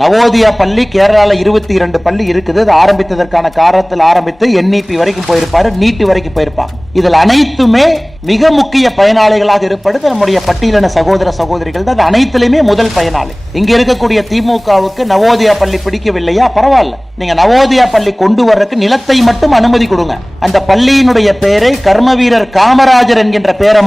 நவோதியா பள்ளி கேரளாவில் இருபத்தி இரண்டு பள்ளி இருக்குது. அது ஆரம்பித்ததற்கான காரணத்தில் ஆரம்பித்து என்இபி வரைக்கும் போயிருப்பாரு நீட்டு வரைக்கும் போயிருப்பாங்க. இதில் அனைத்துமே மிக முக்கிய பயனாளிகளாக இருப்பது நம்முடைய பட்டியலின சகோதர சகோதரிகள் தான். அனைத்திலுமே முதல் பயனாளி. இங்க இருக்கக்கூடிய திமுகவுக்கு நவோதயா பள்ளி பிடிக்கவில்லையா? பரவாயில்ல. நீங்க நவோதயா பள்ளி கொண்டு வர்றதுக்கு நிலத்தை மட்டும் அனுமதி கொடுங்க. அந்த பள்ளியினுடைய பெயரை கர்ம வீரர் காமராஜர் என்கின்ற பெயரை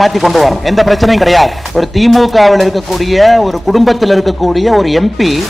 மாத்தி கொண்டு வரணும். எந்த பிரச்சனையும் கிடையாது. ஒரு திமுகவில் இருக்கக்கூடிய ஒரு குடும்பத்தில் இருக்கக்கூடிய ஒரு எம்பி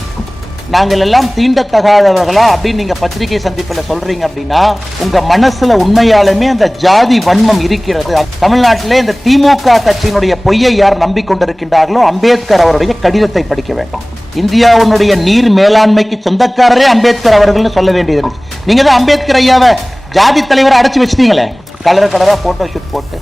நாங்கள் எல்லாம் தீண்டத்தகாதவர்களா அப்படின்னு நீங்க பத்திரிகை சந்திப்பில் சொல்றீங்க அப்படின்னா உங்க மனசுல உண்மையாலுமே அந்த ஜாதி வன்மம் இருக்கிறது. தமிழ்நாட்டிலே இந்த திமுக கட்சியினுடைய பொய்யை யார் நம்பிக்கொண்டிருக்கின்றார்களோ அம்பேத்கர் அவருடைய கடிதத்தை படிக்க வேண்டும். இந்தியாவுடைய நீர் மேலாண்மைக்கு சொந்தக்காரரே அம்பேத்கர் அவர்கள்னு சொல்ல வேண்டியது இருந்துச்சு. நீங்க தான் அம்பேத்கர் ஐயாவை ஜாதி தலைவரை அடைச்சி வச்சிட்டீங்களே. கலர் கலரா போட்டோ ஷூட் போட்டு.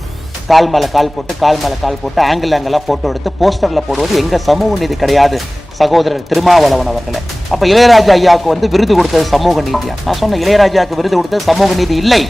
கால் மேலே கால் போட்டு கால் மேலே கால் போட்டு ஆங்கிள் ஆங்கிளாக போட்டோ எடுத்து போஸ்டரில் போடுவது எங்கள் சமூக நீதி கிடையாது. சகோதரர் திருமாவளவன் அவர்களை. அப்போ இளையராஜா ஐயாவுக்கு வந்து விருது கொடுத்தது சமூக நீதியா? நான் சொன்ன இளையராஜாவுக்கு விருது கொடுத்தது சமூக நீதி இல்லை.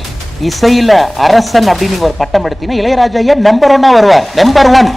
இசையில அரசன் அப்படின்னு நீங்க ஒரு பட்டம் எடுத்தீங்கன்னா இளையராஜா ஐயா நம்பர் ஒன்னா வருவார். நம்பர் ஒன்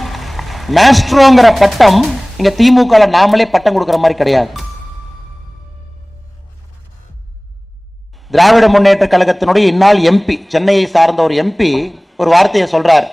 மேஸ்ட்ரோங்கிற பட்டம் இங்க திமுக நாமளே பட்டம் கொடுக்குற மாதிரி கிடையாது. திராவிட முன்னேற்ற கழகத்தினுடைய இந்நாள் எம்பி சென்னையை சார்ந்த ஒரு எம்பி ஒரு வார்த்தையை சொல்கிறார்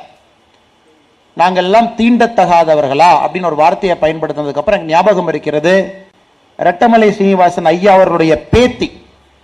நாங்கள் எல்லாம் தீண்டத்தகாதவர்களா? அப்படின்னு ஒரு வார்த்தையை பயன்படுத்தினதுக்கப்புறம் ஞாபகம் இருக்கிறது. ரெட்டமலை சீனிவாசன் ஐயா அவர்களுடைய பேத்தி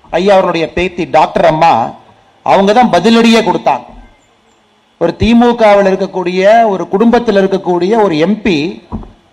ஐயா அவர்களுடைய பேத்தி டாக்டர் அம்மா அவங்க தான் பதிலடியே கொடுத்தாங்க. ஒரு திமுகவில் இருக்கக்கூடிய ஒரு குடும்பத்தில் இருக்கக்கூடிய ஒரு எம்பி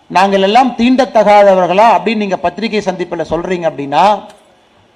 நாங்கள் எல்லாம் தீண்டத்தகாதவர்களா? அப்படின்னு நீங்க பத்திரிகை சந்திப்பில் சொல்றீங்க அப்படின்னா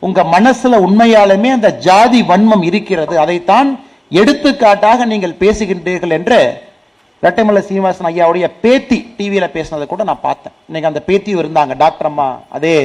உங்க மனசுல உண்மையாலுமே அந்த ஜாதி வன்மம் இருக்கிறது. அதைத்தான் எடுத்துக்காட்டாக நீங்கள் பேசுகின்றீர்கள் என்று ரெட்டைமலை சீனிவாசன் ஐயாவுடைய பேத்தி டிவியில் பேசினதை கூட நான் பார்த்தேன். இன்னைக்கு அந்த பேத்தியும் இருந்தாங்க. டாக்டர் அம்மா அதே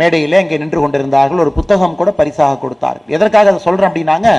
மேடையிலே இங்கே நின்று கொண்டிருந்தார்கள். ஒரு புத்தகம் கூட பரிசாக கொடுத்தார். எதற்காக அதை சொல்கிறேன் அப்படின்னாங்க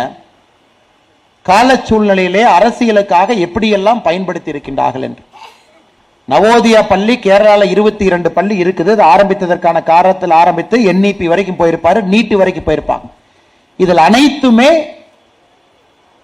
கால சூழ்நிலையிலே அரசியலுக்காக எப்படியெல்லாம் பயன்படுத்தி இருக்கின்றார்கள் என்று. நவோதயா பள்ளி கேரளாவில் இருபத்தி இரண்டு பள்ளி இருக்குது. அது ஆரம்பித்ததற்கான காரணத்தில் ஆரம்பித்து என்இபி வரைக்கும் போயிருப்பாரு நீட்டு வரைக்கும் போயிருப்பாங்க. இதில் அனைத்துமே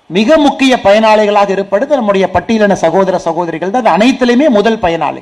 மிக முக்கிய பயனாளிகளாக இருப்பது நம்முடைய பட்டியலின சகோதர சகோதரிகள் தான். அது அனைத்திலுமே முதல் பயனாளி.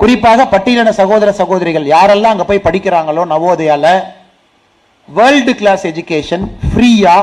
குறிப்பாக பட்டியலின சகோதர சகோதரிகள் யாரெல்லாம் அங்கே போய் படிக்கிறாங்களோ நவோதயால வேர்ல்டு கிளாஸ் எஜுகேஷன் ஃப்ரீயா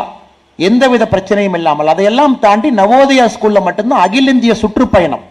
எந்தவித பிரச்சனையும் இல்லாமல் அதையெல்லாம் தாண்டி நவோதயா ஸ்கூல்ல மட்டும்தான் அகில இந்திய சுற்றுப்பயணம்.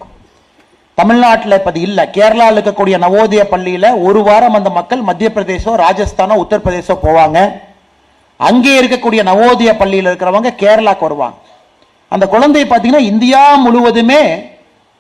தமிழ்நாட்டில் இப்போ அது கேரளாவில் இருக்கக்கூடிய நவோதய பள்ளியில் ஒரு வாரம் அந்த மக்கள் மத்திய பிரதேசம் ராஜஸ்தானோ உத்தரப்பிரதேசோ போவாங்க. அங்கே இருக்கக்கூடிய நவோதய பள்ளியில் இருக்கிறவங்க கேரளாக்கு வருவாங்க. அந்த குழந்தை பார்த்தீங்கன்னா இந்தியா முழுவதுமே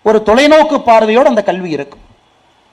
ஒரு தொலைநோக்கு பார்வையோடு அந்த கல்வி இருக்கும்.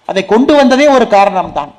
அதை கொண்டு வந்ததே ஒரு காரணம் தான்.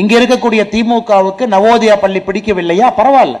இங்கே இருக்கக்கூடிய திமுகவுக்கு நவோதயா பள்ளி பிடிக்கவில்லையா? பரவாயில்ல.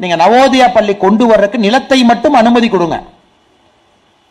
நீங்கள் நவோதயா பள்ளி கொண்டு வர்றதுக்கு நிலத்தை மட்டும் அனுமதி கொடுங்க.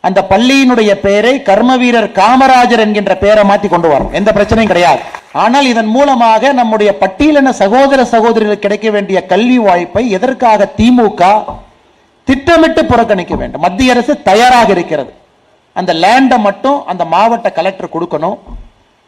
அந்த பள்ளியினுடைய பெயரை கர்ம வீரர் காமராஜர் என்கின்ற பெயரை மாத்தி கொண்டு வரும் எந்த பிரச்சனையும் கிடையாது. ஆனால் இதன் மூலமாக நம்முடைய பட்டியலின சகோதர சகோதரிகள் கிடைக்க வேண்டிய கல்வி வாய்ப்பை எதற்காக திமுக திட்டமிட்டு புறக்கணிக்க வேண்டும்? மத்திய அரசு தயாராக இருக்கிறது. அந்த லேண்டை மட்டும் அந்த மாவட்ட கலெக்டர் கொடுக்கணும்.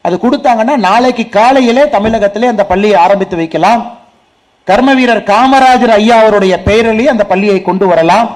அது கொடுத்தாங்கன்னா நாளைக்கு காலையிலே தமிழகத்திலே அந்த பள்ளியை ஆரம்பித்து வைக்கலாம். கர்ம வீரர் காமராஜர் ஐயா அவருடைய பெயரிலேயே அந்த பள்ளியை கொண்டு வரலாம்.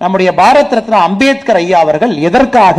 நம்முடைய பாரத் ரத்னா அம்பேத்கர் ஐயா அவர்கள் எதற்காக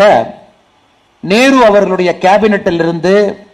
நேரு அவர்களுடைய கேபினட்டில் இருந்து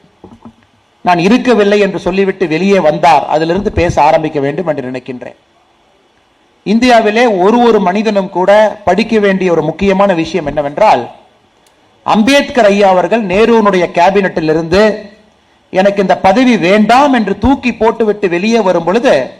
நான் இருக்கவில்லை என்று சொல்லிவிட்டு வெளியே வந்தார் அதிலிருந்து பேச ஆரம்பிக்க வேண்டும் என்று நினைக்கின்றேன். இந்தியாவிலே ஒரு ஒரு மனிதனும் கூட படிக்க வேண்டிய ஒரு முக்கியமான விஷயம் என்னவென்றால் அம்பேத்கர் ஐயா அவர்கள் நேருனுடைய கேபினட்டில் இருந்து எனக்கு இந்த பதவி வேண்டாம் என்று தூக்கி போட்டுவிட்டு வெளியே வரும் பொழுது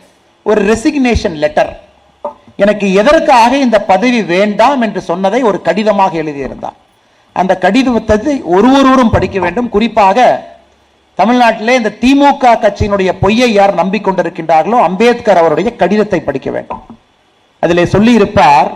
ஒரு ரெசிக்னேஷன் லெட்டர் எனக்கு எதற்காக இந்த பதவி வேண்டாம் என்று சொன்னதை ஒரு கடிதமாக எழுதியிருந்தார் அந்த கடிதத்தை ஒரு ஒருவரும் படிக்க வேண்டும். குறிப்பாக தமிழ்நாட்டிலே இந்த திமுக கட்சியினுடைய பொய்யை யார் நம்பிக்கொண்டிருக்கின்றார்களோ அம்பேத்கர் அவருடைய கடிதத்தை படிக்க வேண்டும். அதில் சொல்லியிருப்பார்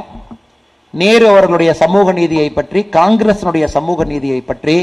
நேரு அவர்களுடைய சமூக நீதியை பற்றி காங்கிரசினுடைய சமூக நீதியை பற்றி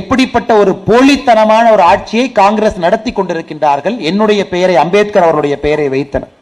எப்படிப்பட்ட ஒரு போலித்தனமான ஒரு ஆட்சியை காங்கிரஸ் நடத்தி கொண்டிருக்கின்றார்கள். என்னுடைய பெயரை அம்பேத்கர் அவருடைய பெயரை வைத்தனர்.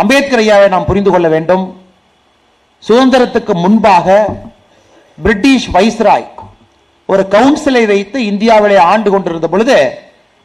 அம்பேத்கர் ஐயாவை நாம் புரிந்து கொள்ள வேண்டும். சுதந்திரத்துக்கு முன்பாக பிரிட்டிஷ் வைஸ்ராய் ஒரு கவுன்சிலை வைத்து இந்தியாவிலே ஆண்டு கொண்டிருந்த பொழுது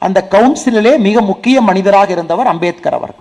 அந்த கவுன்சிலிலே மிக முக்கிய மனிதராக இருந்தவர் அம்பேத்கர் அவர்.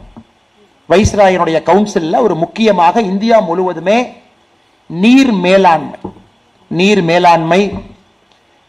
வைஸ்ராயினுடைய கவுன்சிலில் ஒரு முக்கியமாக இந்தியா முழுவதுமே நீர் மேலாண்மை நீர் மேலாண்மை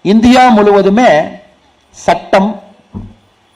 இந்தியா முழுவதுமே சட்டம்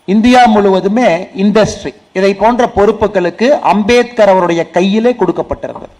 இந்தியா முழுவதுமே இண்டஸ்ட்ரி இதை போன்ற பொறுப்புகளுக்கு அம்பேத்கர் அவருடைய கையிலே கொடுக்கப்பட்டிருந்தது.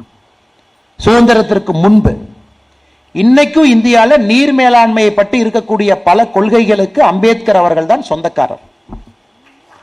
சுதந்திரத்திற்கு முன்பு இன்னைக்கும் இந்தியாவில் நீர் மேலாண்மையை பற்றி இருக்கக்கூடிய பல கொள்கைகளுக்கு அம்பேத்கர் அவர்கள் தான் சொந்தக்காரர்.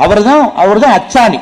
அவர்தான் அவர்தான் அச்சாணி.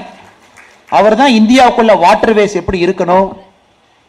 அவர்தான் இந்தியாவுக்குள்ள வாட்டர்வேஸ் எப்படி இருக்கணும்?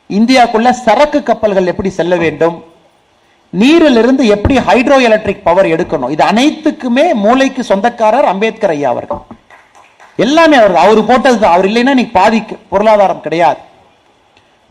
இந்தியாவுக்குள்ள சரக்கு கப்பல்கள் எப்படி செல்ல வேண்டும்? நீரிலிருந்து எப்படி ஹைட்ரோ எலக்ட்ரிக் பவர் எடுக்கணும்? இது அனைத்துக்குமே மூளைக்கு சொந்தக்காரர் அம்பேத்கர் ஐயா அவர்கள். எல்லாமே அவர் அவர் போட்டது தான். அவர் இல்லைன்னா இன்னைக்கு பாதிக்கு பொருளாதாரம் கிடையாது.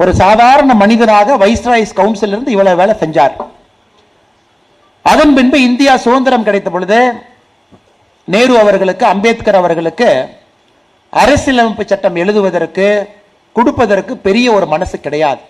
ஒரு சாதாரண மனிதனாக வைஸ்ராய்ஸ் கவுன்சில் இருந்து இவ்வளவு வேலை செஞ்சார். அதன் பின்பு இந்தியா சுதந்திரம் கிடைத்த பொழுது நேரு அவர்களுக்கு அம்பேத்கர் அவர்களுக்கு அரசியலமைப்பு சட்டம் எழுதுவதற்கு கொடுப்பதற்கு பெரிய ஒரு மனசு கிடையாது.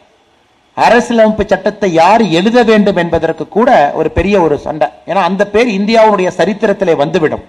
அரசியலமைப்பு சட்டத்தை யார் எழுத வேண்டும் என்பதற்கு கூட ஒரு பெரிய ஒரு சண்டை. ஏன்னா அந்த பேர் இந்தியாவுடைய சரித்திரத்திலே வந்துவிடும்.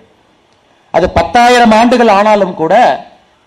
அது பத்தாயிரம் ஆண்டுகள் ஆனாலும் கூட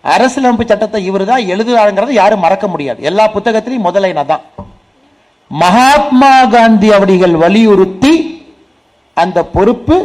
அரசியலமைப்பு சட்டத்தை இவர் தான் எழுதுறாங்கிறத யாரும் மறக்க முடியாது. எல்லா புத்தகத்திலையும் முதலைனா தான் மகாத்மா காந்தி அவர்கள் வலியுறுத்தி அந்த பொறுப்பு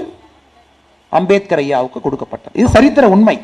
அம்பேத்கர் ஐயாவுக்கு கொடுக்கப்பட்டது. இது சரித்திர உண்மை.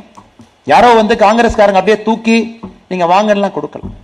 யாரோ வந்து காங்கிரஸ்காரங்க அப்படியே தூக்கி நீங்க வாங்கலாம் கொடுக்கலாம்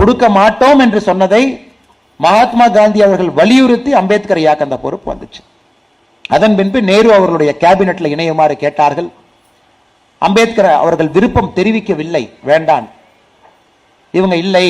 கொடுக்க மாட்டோம் என்று சொன்னதை மகாத்மா காந்தி அவர்கள் வலியுறுத்தி அம்பேத்கர் ஐயாக்கு அந்த பொறுப்பு வந்துச்சு. அதன் பின்பு நேரு அவர்களுடைய கேபினெட்ல இணையுமாறு கேட்டார்கள். அம்பேத்கர் அவர்கள் விருப்பம் தெரிவிக்கவில்லை. வேண்டான் இவங்க இல்லை.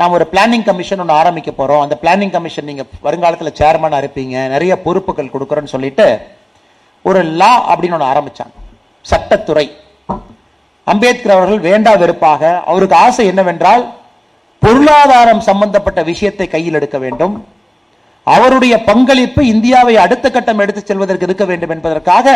நாம் ஒரு பிளானிங் கமிஷன் ஒன்று ஆரம்பிக்க போறோம். அந்த பிளானிங் கமிஷன் நீங்கள் வருங்காலத்தில் சேர்மனாக இருப்பீங்க. நிறைய பொறுப்புகள் கொடுக்குறோன்னு சொல்லிட்டு ஒரு லா அப்படின்னு ஒன்று ஆரம்பித்தாங்க சட்டத்துறை. அம்பேத்கர் அவர்கள் வேண்டா வெறுப்பாக அவருக்கு ஆசை என்னவென்றால் பொருளாதாரம் சம்பந்தப்பட்ட விஷயத்தை கையில் எடுக்க வேண்டும். அவருடைய பங்களிப்பு இந்தியாவை அடுத்த கட்டம் எடுத்து செல்வதற்கு இருக்க வேண்டும் என்பதற்காக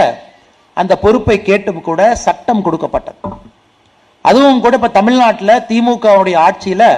அந்த பொறுப்பை கேட்டும் கூட சட்டம் கொடுக்கப்பட்டது. அதுவும் கூட இப்போ தமிழ்நாட்டில் திமுகவுடைய ஆட்சியில்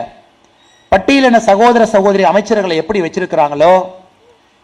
பட்டியலின சகோதர சகோதரி அமைச்சர்களை எப்படி வச்சிருக்கிறாங்களோ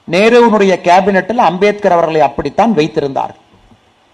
நேருவினுடைய கேபினெட்டில் அம்பேத்கர் அவர்களை அப்படித்தான் வைத்திருந்தார்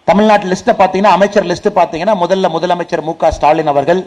தமிழ்நாட்டு லிஸ்ட்டை பார்த்தீங்கன்னா அமைச்சர் லிஸ்ட்டு பார்த்தீங்கன்னா முதல்ல முதலமைச்சர் மு க ஸ்டாலின் அவர்கள்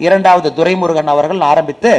இரண்டாவது துரைமுருகன் அவர்கள் ஆரம்பித்து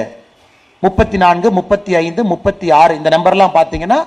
முப்பத்தி நான்கு முப்பத்தி ஐந்து முப்பத்தி ஆறு இந்த நம்பர்லாம் பார்த்தீங்கன்னா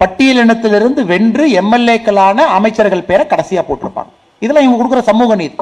பட்டியலினத்திலிருந்து வென்று எம்எல்ஏக்களான அமைச்சர்கள் பேரை கடைசியா போட்டிருப்பாங்க. இதெல்லாம் இவங்க கொடுக்குற சமூக நீதி.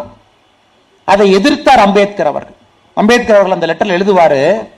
அதை எதிர்த்தார் அம்பேத்கர் அவர்கள். அம்பேத்கர் அவர்கள் அந்த லெட்டர் எழுதுவாரு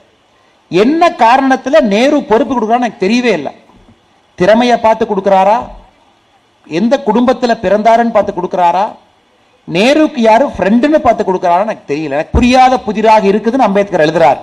என்ன காரணத்துல நேரு பொறுப்பு கொடுக்குறான்னு எனக்கு தெரியவே இல்லை. திறமையை பார்த்து கொடுக்குறாரா? எந்த குடும்பத்தில் பிறந்தாருன்னு பார்த்து கொடுக்குறாரா? நேருக்கு யாரும் ஃப்ரெண்டுன்னு பார்த்து கொடுக்குறாரா எனக்கு தெரியல. எனக்கு புரியாத புதிராக இருக்குதுன்னு அம்பேத்கர் எழுதுறாரு.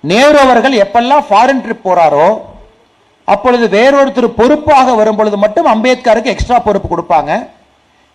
நேரு அவர்கள் எப்பெல்லாம் ஃபாரின் ட்ரிப் போறாரோ அப்பொழுது வேறொருத்தர் பொறுப்பாக வரும்பொழுது மட்டும் அம்பேத்கருக்கு எக்ஸ்ட்ரா பொறுப்பு கொடுப்பாங்க.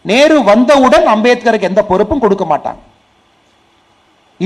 நேரு வந்தவுடன் அம்பேத்கருக்கு எந்த பொறுப்பும் கொடுக்க மாட்டாங்க.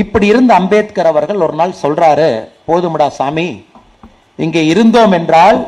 இப்படி இருந்த அம்பேத்கர் அவர்கள் ஒரு நாள் சொல்றாரு போதுமடா சாமி இங்கே இருந்தோம் என்றால்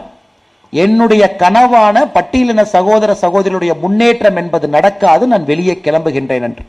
என்னுடைய கனவான பட்டியலின சகோதர சகோதரியுடைய முன்னேற்றம் என்பது நடக்காது நான் வெளியே கிளம்புகின்றேன் என்று.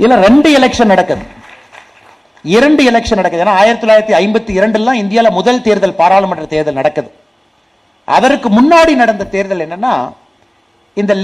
இதில் ரெண்டு எலெக்ஷன் நடக்குது. இரண்டு எலெக்ஷன் நடக்குது. ஏன்னா ஆயிரத்தி தொள்ளாயிரத்தி ஐம்பத்தி இரண்டுலாம் இந்தியாவில் முதல் தேர்தல் பாராளுமன்ற தேர்தல் நடக்குது. அதற்கு முன்னாடி நடந்த தேர்தல் என்னன்னா இந்த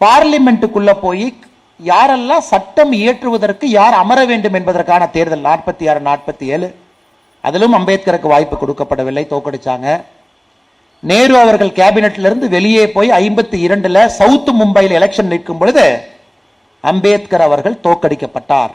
பார்லிமெண்ட்டுக்குள்ள போய் யாரெல்லாம் சட்டம் இயற்றுவதற்கு யார் அமர வேண்டும் என்பதற்கான தேர்தல் நாற்பத்தி ஆறு நாற்பத்தி ஏழு அதிலும் அம்பேத்கருக்கு வாய்ப்பு கொடுக்கப்படவில்லை தோக்கடிச்சாங்க. நேரு அவர்கள் கேபினெட்ல இருந்து வெளியே போய் ஐம்பத்தி இரண்டுல சவுத் மும்பையில் எலெக்ஷன் நிற்கும் பொழுது அம்பேத்கர் அவர்கள் தோக்கடிக்கப்பட்டார்.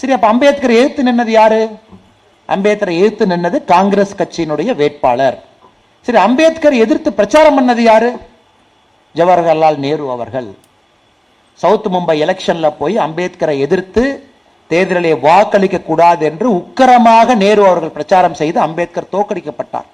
சரி அப்ப அம்பேத்கர் எதிர்த்து நின்னது யாரு? அம்பேத்கரை எதிர்த்து நின்னது காங்கிரஸ் கட்சியினுடைய வேட்பாளர். சரி அம்பேத்கர் எதிர்த்து பிரச்சாரம் பண்ணது யாரு? ஜவஹர்லால் நேரு அவர்கள். சவுத் மும்பை எலெக்ஷனில் போய் அம்பேத்கரை எதிர்த்து தேர்தலிலே வாக்களிக்க கூடாது என்று உக்கரமாக நேரு அவர்கள் பிரச்சாரம் செய்து அம்பேத்கர் தோக்கடிக்கப்பட்டார்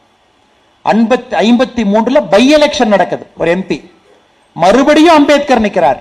ஐம்பத்தி ஐம்பத்தி மூன்றுல பை எலெக்ஷன் நடக்குது ஒரு எம்பி மறுபடியும் அம்பேத்கர் நிற்கிறார்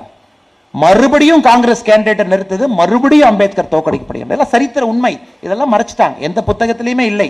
மறுபடியும் காங்கிரஸ் கேண்டிடேட்டை நிறுத்தது மறுபடியும் அம்பேத்கர் தோக்கடிக்கப்படுகிறது இதெல்லாம் சரித்திர உண்மை. இதெல்லாம் மறைச்சிட்டாங்க. எந்த புத்தகத்திலையுமே இல்லை.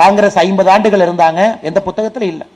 காங்கிரஸ் ஐம்பது ஆண்டுகள் இருந்தாங்க எந்த புத்தகத்தில் இல்லை.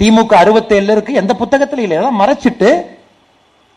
திமுக அறுபத்தேழு இருக்கு எந்த புத்தகத்தில் இல்லை. இதெல்லாம் மறைச்சிட்டு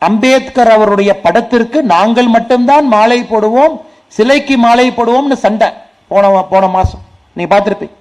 அம்பேத்கர் அவருடைய படத்திற்கு நாங்கள் மட்டும்தான் மாலை போடுவோம் சிலைக்கு மாலை போடுவோம்னு சண்டை. போன போன மாசம். நீ பார்த்திருப்பீங்க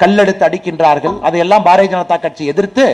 கல்லெடுத்து அடிக்கின்றார்கள். அதையெல்லாம் பாரதிய ஜனதா கட்சி எதிர்த்து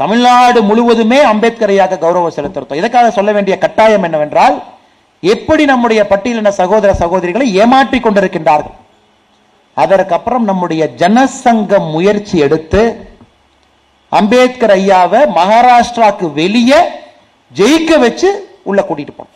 தமிழ்நாடு முழுவதுமே அம்பேத்கரையாக கௌரவம் செலுத்துறோம். இதற்காக சொல்ல வேண்டிய கட்டாயம் என்னவென்றால் எப்படி நம்முடைய பட்டியலின சகோதர சகோதரிகளை ஏமாற்றி கொண்டிருக்கின்றார்கள்? அதற்கப்புறம் நம்முடைய ஜனசங்கம் முயற்சி எடுத்து அம்பேத்கர் ஐயாவை மகாராஷ்டிராக்கு வெளியே ஜெயிக்க வச்சு உள்ள கூட்டிட்டு போனோம்.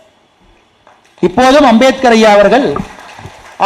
இப்போதும் அம்பேத்கர் ஐயா அவர்கள்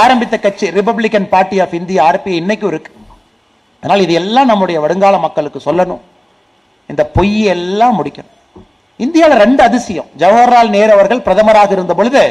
ஆரம்பித்த கட்சி Republican party of India RP இன்னைக்கும் இருக்கு. அதனால் இது எல்லாம் நம்முடைய வருங்கால மக்களுக்கு சொல்லணும். இந்த பொய் எல்லாம் முடிக்கணும். இந்தியாவில் ரெண்டு அதிசயம். ஜவஹர்லால் நேரு அவர்கள் பிரதமராக இருந்த பொழுது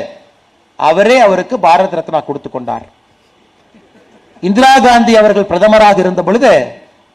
அவரே அவருக்கு பாரத ரத்னா கொடுத்து கொண்டார். இந்திரா காந்தி அவர்கள் பிரதமராக இருந்த பொழுது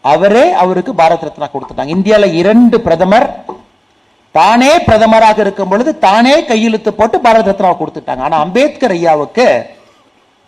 அவரே அவருக்கு பாரத் ரத்னா கொடுத்துட்டாங்க. இந்தியாவில் இரண்டு பிரதமர் தானே பிரதமராக இருக்கும் பொழுது தானே கையெழுத்து போட்டு பாரத் ரத்னா கொடுத்துட்டாங்க. ஆனால் அம்பேத்கர் ஐயாவுக்கு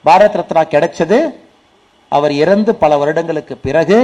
பாரத் ரத்னா கிடைச்சது. அவர் இறந்து பல வருடங்களுக்கு பிறகு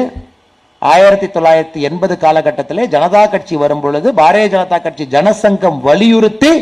ஆயிரத்தி தொள்ளாயிரத்தி எண்பது காலகட்டத்திலே ஜனதா கட்சி வரும் பொழுது பாரதிய ஜனதா கட்சி ஜனசங்கம் வலியுறுத்தி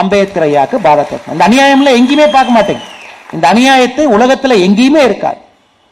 அம்பேத்கர் ஐயாவுக்கு பாரத் ரத்னா. இந்த அநியாயம்ல எங்கேயுமே பார்க்க மாட்டேங்க இந்த அநியாயத்தை உலகத்தில் எங்கேயுமே இருக்காது.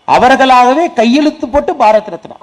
அவர்களாகவே கையெழுத்து போட்டு பாரத் ரத்னா.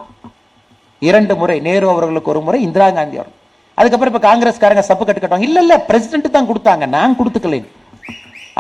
இரண்டு முறை நேரு அவர்களுக்கு ஒரு முறை இந்திரா காந்தி அவர்கள். அதுக்கப்புறம் இப்ப காங்கிரஸ்காரங்க சப்பு கட்டு கட்டுவாங்க. இல்ல இல்ல பிரசிடென்ட் தான் கொடுத்தாங்க. நான் கொடுத்துக்கலேன்.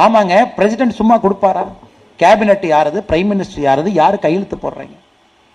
ஆமாங்க பிரசிடென்ட் சும்மா கொடுப்பாரா? கேபினெட் யாரது? பிரைம் மினிஸ்டர் யாரது? யாரு கையெழுத்து போடுறீங்க?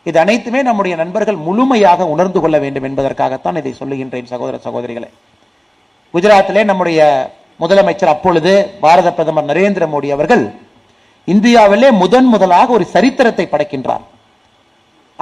இது அனைத்துமே நம்முடைய நண்பர்கள் முழுமையாக உணர்ந்து கொள்ள வேண்டும் என்பதற்காகத்தான் இதை சொல்லுகின்றேன் சகோதர சகோதரிகளை. குஜராத்திலே நம்முடைய முதலமைச்சர் அப்பொழுது பாரத பிரதமர் நரேந்திர மோடி அவர்கள் இந்தியாவிலே முதன் முதலாக ஒரு சரித்திரத்தை படைக்கின்றார்.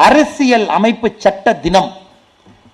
அரசியல் அமைப்பு சட்ட தினம்.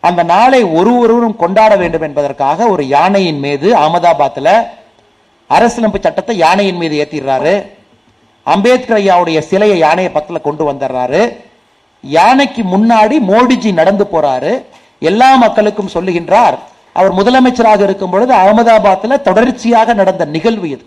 அந்த நாளை ஒரு ஒருவரும் கொண்டாட வேண்டும் என்பதற்காக ஒரு யானையின் மீது அகமதாபாத்தில் அரசியலமைப்பு சட்டத்தை யானையின் மீது ஏற்றிடுறாரு அம்பேத்கர் ஐயாவுடைய சிலையை யானையை பக்கத்தில் கொண்டு வந்துடுறாரு. யானைக்கு முன்னாடி மோடிஜி நடந்து போறாரு. எல்லா மக்களுக்கும் சொல்லுகின்றார் அவர் முதலமைச்சராக இருக்கும் பொழுது அகமதாபாத்தில் தொடர்ச்சியாக நடந்த நிகழ்வு இது.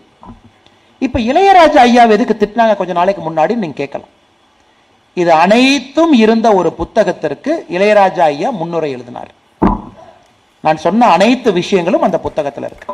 இப்போ இளையராஜா ஐயா எதுக்கு திட்டினாங்க? கொஞ்சம் நாளைக்கு முன்னாடி நீங்க கேட்கலாம். இது அனைத்தும் இருந்த ஒரு புத்தகத்திற்கு இளையராஜா ஐயா முன்னுரை எழுதினார். நான் சொன்ன அனைத்து விஷயங்களும் அந்த புத்தகத்தில் இருக்கு.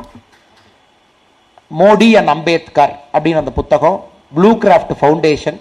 மோடி அண்ட் அம்பேத்கர் அப்படின்னு அந்த புத்தகம் ப்ளூ கிராஃப்ட் ஃபவுண்டேஷன்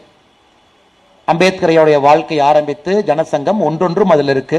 அம்பேத்கரையோடைய வாழ்க்கை ஆரம்பித்து ஜனசங்கம் ஒன்றொன்றும் அதில் இருக்கு.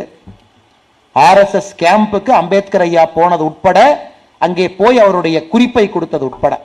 ஆர்எஸ்எஸ் கேம்புக்கு அம்பேத்கர் ஐயா போனது உட்பட அங்கே போய் அவருடைய குறிப்பை கொடுத்தது உட்பட.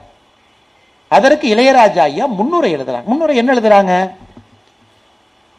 அதற்கு இளையராஜா ஐயா முன்னுரை எழுதுறாங்க. முன்னுரை என்ன எழுதுறாங்க?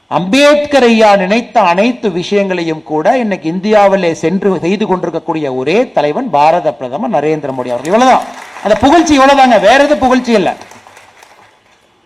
அம்பேத்கர் ஐயா நினைத்த அனைத்து விஷயங்களையும் கூட இன்னைக்கு இந்தியாவிலே சென்று செய்து கொண்டிருக்கக்கூடிய ஒரே தலைவன் பாரத பிரதமர் நரேந்திர மோடி அவர்கள். இவ்வளவுதான். அந்த புகழ்ச்சி இவ்வளவுதாங்க. வேற எது புகழ்ச்சி இல்லை.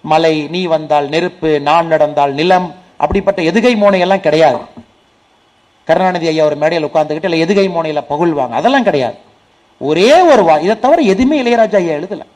மலை நீ வந்தால் நெருப்பு நான் நடந்தால் நிலம் அப்படிப்பட்ட எதுகை மோனையெல்லாம் கிடையாது. கருணாநிதி ஐயா ஒரு மேடையில் உட்காந்துக்கிட்டு இல்லை எதுகை மோனையில் பகுழ்வாங்க அதெல்லாம் கிடையாது. ஒரே ஒரு வா இதை தவிர எதுவுமே இளையராஜா ஐயா எழுதலை.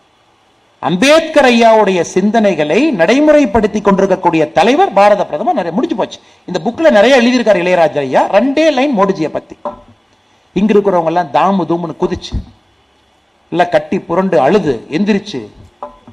அம்பேத்கர் ஐயாவுடைய சிந்தனைகளை நடைமுறைப்படுத்தி கொண்டிருக்கக்கூடிய தலைவர் பாரத பிரதமர் நிறைய முடிஞ்சு போச்சு. இந்த புக்ல நிறைய எழுதியிருக்காரு இளையராஜா ஐயா. ரெண்டே லைன் மோடிஜியை பத்தி. இங்க இருக்கிறவங்க எல்லாம் தாமு தூமுன்னு குதிச்சு இல்ல கட்டி புரண்டு அழுது எந்திரிச்சு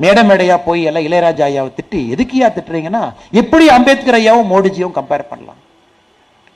மேடை மேடையா போய் எல்லாம் இளையராஜா ஐயாவை திட்டி எதுக்கியா திட்டுறீங்கன்னா எப்படி அம்பேத்கர் ஐயாவும் மோடிஜியும் கம்பேர் பண்ணலாம்?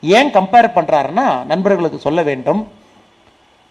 ஏன் கம்பேர் பண்றாருன்னா நண்பர்களுக்கு சொல்ல வேண்டும்.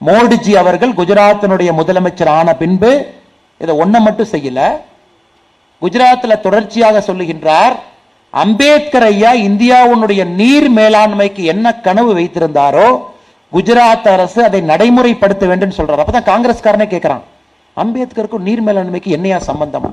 மோடிஜி அவர்கள் குஜராத்தினுடைய முதலமைச்சர் ஆன பின்பு இதை ஒன்றை மட்டும் செய்யல. குஜராத்தில் தொடர்ச்சியாக சொல்லுகின்றார் அம்பேத்கர் ஐயா இந்தியாவுடைய நீர் மேலாண்மைக்கு என்ன கனவு வைத்திருந்தாரோ குஜராத் அரசு அதை நடைமுறைப்படுத்த வேண்டும் சொல்றார். அப்பதான் காங்கிரஸ்காரனே கேட்கிறான் அம்பேத்கருக்கும் நீர் மேலாண்மைக்கு என்னையா சம்பந்தம்?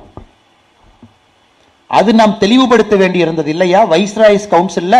அது நாம் தெளிவுபடுத்த வேண்டி இருந்தது இல்லையா? வைஸ்ராய்ஸ் கவுன்சில்ல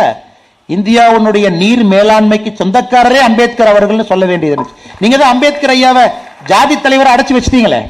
இந்தியாவுடைய நீர் மேலாண்மைக்கு சொந்தக்காரரே அம்பேத்கர் அவர்கள்னு சொல்ல வேண்டியது நீங்க தான் அம்பேத்கர் ஐயாவை ஜாதி தலைவரை அடைச்சு வச்சிட்டீங்களே.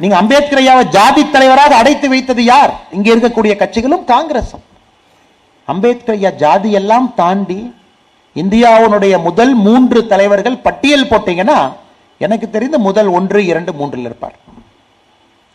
நீங்க அம்பேத்கர் ஐயாவை ஜாதி தலைவராக அடைத்து வைத்தது யார்? இங்க இருக்கக்கூடிய கட்சிகளும் காங்கிரசும். அம்பேத்கர் ஐயா ஜாதி எல்லாம் தாண்டி இந்தியாவுடைய முதல் மூன்று தலைவர்கள் பட்டியல் போட்டீங்கன்னா எனக்கு தெரிந்த முதல் ஒன்று இரண்டு மூன்றில் இருப்பார்.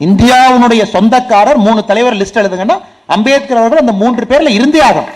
இந்தியாவுடைய சொந்தக்காரர் மூணு தலைவர் லிஸ்ட் எழுதுங்கன்னா அம்பேத்கர் அவர்கள் அந்த மூன்று பேர்ல இருந்தே ஆகும்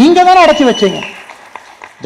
நீங்க தானே அடைச்சு வச்சீங்க.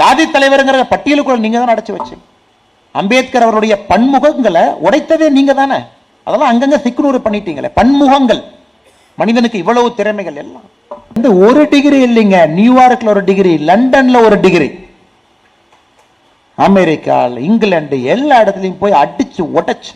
ஜாதி தலைவருங்கிற பட்டியலுக்குள்ள நீங்க தானே அடைச்சு வச்சீங்க. அம்பேத்கர் அவருடைய பன்முகங்களை உடைத்ததே நீங்க தானே. அதெல்லாம் அங்கங்க சிக்குநூறு பண்ணிட்டீங்களே பன்முகங்கள். மனிதனுக்கு இவ்வளவு திறமைகள் எல்லாம். இந்த ஒரு டிகிரி இல்லைங்க நியூயார்க்ல ஒரு டிகிரி லண்டன்ல ஒரு டிகிரி. அமெரிக்கா இங்கிலாந்து எல்லா இடத்துலையும் போய் அடிச்சு உடைச்சு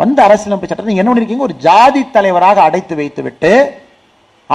வந்த அரசியலமைப்பு சட்டத்தை என்ன பண்ணிருக்கீங்க? ஒரு ஜாதி தலைவராக அடைத்து வைத்து விட்டு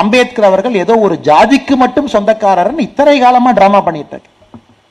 அம்பேத்கர் அவர்கள் ஏதோ ஒரு ஜாதிக்கு மட்டும் சொந்தக்காரர்னு இத்தனை காலமா டிராமா பண்ணிட்டு இருக்கு.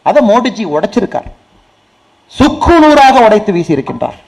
அதை மோடிஜி உடைச்சிருக்கார். சுக்குநூறாக உடைத்து வீசி இருக்கின்றார்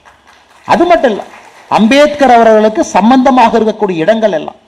அது மட்டும் இல்லை. அம்பேத்கர் அவர்களுக்கு சம்பந்தமாக இருக்கக்கூடிய இடங்கள் எல்லாம்.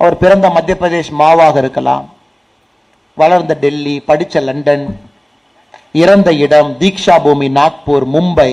அவர் பிறந்த மத்திய பிரதேஷ் மாவாக இருக்கலாம். வளர்ந்த டெல்லி படிச்ச லண்டன் இறந்த இடம் தீக்ஷா பூமி நாக்பூர் மும்பை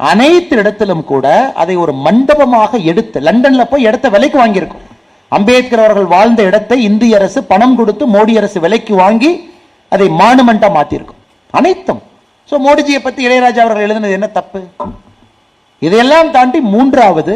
அனைத்து இடத்திலும் கூட அதை ஒரு மண்டபமாக எடுத்து லண்டன்ல போய் இடத்த விலைக்கு வாங்கியிருக்கும். அம்பேத்கர் அவர்கள் வாழ்ந்த இடத்தை இந்திய அரசு பணம் கொடுத்து மோடி அரசு விலைக்கு வாங்கி அதை மானுமெண்டா மாத்திருக்கும் அனைத்தும். சோ மோடிஜியை பத்தி இளையராஜா அவர்கள் எழுதினது என்ன தப்பு? இதையெல்லாம் தாண்டி மூன்றாவது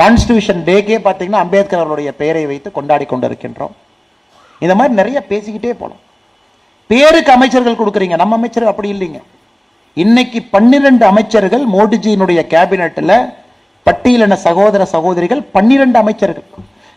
கான்ஸ்டியூஷன் டேக்கே பார்த்தீங்கன்னா அம்பேத்கர் அவருடைய பெயரை வைத்து கொண்டாடி கொண்டிருக்கின்றோம். இந்த மாதிரி நிறைய பேசிக்கிட்டே போகலாம். பேருக்கு அமைச்சர்கள் கொடுக்குறீங்க. நம்ம அமைச்சர் அப்படி இல்லைங்க. இன்னைக்கு பன்னிரண்டு அமைச்சர்கள் மோடிஜியினுடைய கேபினெட்டில் பட்டியலின சகோதர சகோதரிகள் பன்னிரெண்டு அமைச்சர்கள்.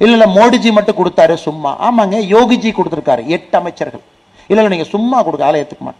இல்லை இல்லை மோடிஜி மட்டும் கொடுத்தாரு சும்மா. ஆமாங்க யோகிஜி கொடுத்துருக்காரு எட்டு அமைச்சர்கள். இல்லை இல்லை நீங்கள் சும்மா கொடுக்க ஆலயத்துக்குமா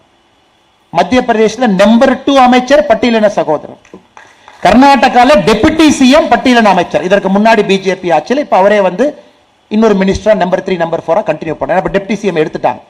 மத்திய பிரதேசத்தில் நம்பர் டூ அமைச்சர் பட்டியலின சகோதரர். கர்நாடகாவில் டெபுட்டி சிஎம் பட்டியலின் அமைச்சர். இதற்கு முன்னாடி பிஜேபி ஆட்சியில் இப்போ அவரே வந்து இன்னொரு மினிஸ்டரா நம்பர் த்ரீ நம்பர் ஃபோரா கண்டினியூ பண்ணார். அப்ப டெப்டி சிஎம் எடுத்துட்டாங்க.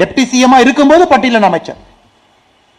டெப்டி சிஎம்மா இருக்கும்போது பட்டியலின் அமைச்சர்.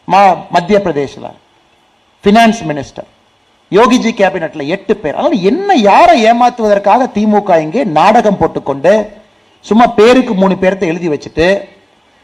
மா மத்திய பிரதேசில் ஃபினான்ஸ் மினிஸ்டர் யோகிஜி கேபினெட்ல எட்டு பேர். அதனால என்ன யாரை ஏமாத்துவதற்காக திமுக இங்கே நாடகம் போட்டுக்கொண்டு சும்மா பேருக்கு மூணு பேர்த்த எழுதி வச்சுட்டு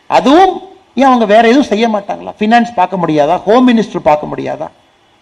அதுவும் ஏன் அவங்க வேற எதுவும் செய்ய மாட்டாங்களா? ஃபினான்ஸ் பார்க்க முடியாதா? ஹோம் மினிஸ்டர் பார்க்க முடியாதா?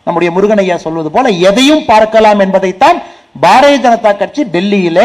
நம்முடைய முருகனையா சொல்வது போல எதையும் பார்க்கலாம் என்பதைத்தான் பாரதிய ஜனதா கட்சி டெல்லியில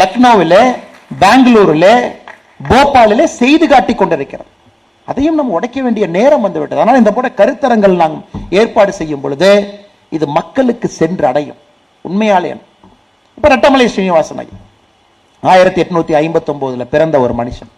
லக்னோவில் பெங்களூரில் போபாலில் செய்து காட்டி கொண்டிருக்கிறது. அதையும் நம்ம உடைக்க வேண்டிய நேரம் வந்துவிட்டது. ஆனால் இந்த போல கருத்தரங்கள் நாம் ஏற்பாடு செய்யும் பொழுது இது மக்களுக்கு சென்று அடையும். உண்மையாலே இப்ப ரெட்டமலை ஸ்ரீனிவாசன் ஐயா. ஆயிரத்தி எட்நூத்தி ஐம்பத்தி ஒன்பதுல பிறந்த ஒரு மனுஷன்.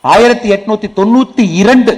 ஆயிரத்தி எட்நூத்தி தொண்ணூத்தி இரண்டு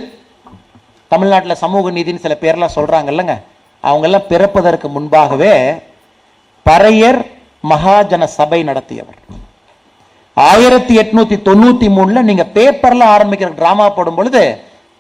தமிழ்நாட்டில் சமூக நீதினு சில பேர்லாம் சொல்றாங்க இல்லைங்க அவங்கெல்லாம் பிறப்பதற்கு முன்பாகவே பறையர் மகாஜன சபை நடத்தியவர். ஆயிரத்தி எட்நூத்தி தொண்ணூத்தி மூணுல நீங்க பேப்பர்ல ஆரம்பிக்கிற டிராமா போடும் பொழுது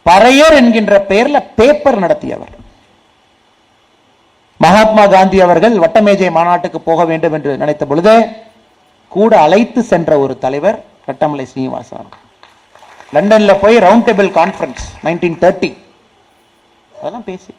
பறையர் என்கின்ற பெயர்ல பேப்பர் நடத்தியவர். மகாத்மா காந்தி அவர்கள் வட்டமேஜை மாநாட்டுக்கு போக வேண்டும் என்று நினைத்த பொழுது கூட அழைத்து சென்ற ஒரு தலைவர் ரட்டமலை சீனிவாசன். லண்டன்ல போய் round table conference nineteen thirty அதெல்லாம் பேசி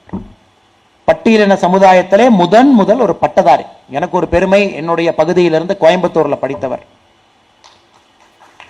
பட்டியலின சமுதாயத்திலே முதன் முதல் ஒரு பட்டதாரி. எனக்கு ஒரு பெருமை என்னுடைய பகுதியிலிருந்து கோயம்புத்தூர்ல படித்தவர்.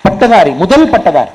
பட்டதாரி முதல் பட்டதாரி.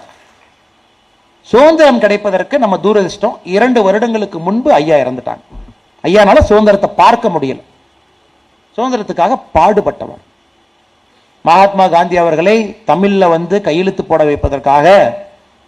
சுதந்திரம் கிடைப்பதற்கு நம்ம தூரதிஷ்டம். இரண்டு வருடங்களுக்கு முன்பு ஐயா இறந்துட்டாங்க. ஐயானால சுதந்திரத்தை பார்க்க முடியல. சுதந்திரத்துக்காக பாடுபட்டவர். மகாத்மா காந்தி அவர்களை தமிழ்ல வந்து கையெழுத்து போட வைப்பதற்காக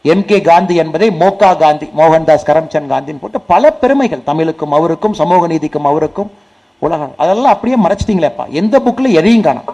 எம் கே காந்தி என்பதை மோகா காந்தி மோகன்தாஸ் கரம்சந்த் காந்தின்னு போட்டு பல பெருமைகள் தமிழுக்கும் அவருக்கும் சமூக நீதிக்கும் அவருக்கும் உலகம் அதெல்லாம் அப்படியே மறைச்சிட்டீங்களேப்பா. எந்த புக்ல எதையும் காணும்.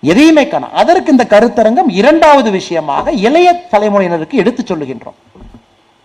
எதையுமே காணோம். அதற்கு இந்த கருத்தரங்கம் இரண்டாவது விஷயமாக இளைய தலைமுறையினருக்கு எடுத்து சொல்லுகின்றோம்.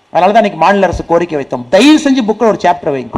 அதனால தான் இன்னைக்கு மாநில அரசு கோரிக்கை வைத்தோம். தயவு செஞ்சு புக்கில் ஒரு சாப்டர் வைங்க.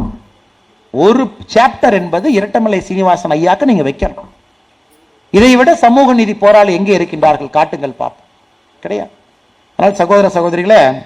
ஒரு சாப்டர் என்பது இரட்டமலை சீனிவாசன் ஐயாக்கு நீங்க வைக்கணும். இதை விட சமூக நீதி போராளி எங்கே இருக்கின்றார்கள்? காட்டுங்கள் பாப்போம். கிடையாது. அதனால் சகோதர சகோதரிகளே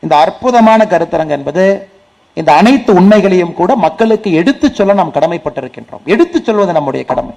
இந்த அற்புதமான கருத்தரங்கு என்பது இந்த அனைத்து உண்மைகளையும் கூட மக்களுக்கு எடுத்து சொல்ல நாம் கடமைப்பட்டிருக்கின்றோம். எடுத்து சொல்வது நம்முடைய கடமை.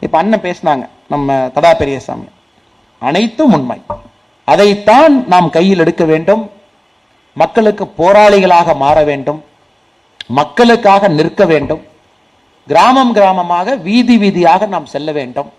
இப்ப அண்ணன் பேசினாங்க நம்ம தடா பெரியசாமி. அனைத்தும் உண்மை. அதைத்தான் நாம் கையில் எடுக்க வேண்டும். மக்களுக்கு போராளிகளாக மாற வேண்டும். மக்களுக்காக நிற்க வேண்டும். கிராமம் கிராமமாக வீதி வீதியாக நாம் செல்ல வேண்டும்.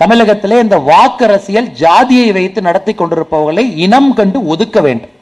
தமிழகத்திலே இந்த வாக்கரசியல் ஜாதியை வைத்து நடத்தி கொண்டிருப்பவர்களை இனம் கண்டு ஒதுக்க வேண்டும்.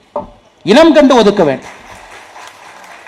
இனம் கண்டு ஒதுக்க வேண்டும்.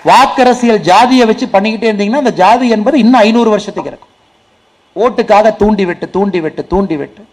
வாக்கரசியல் ஜாதியை வச்சு பண்ணிக்கிட்டே இருந்தீங்கன்னா அந்த ஜாதி என்பது இன்னும் ஐநூறு வருஷத்துக்கு இருக்கும். ஓட்டுக்காக தூண்டி விட்டு தூண்டி விட்டு தூண்டி விட்டு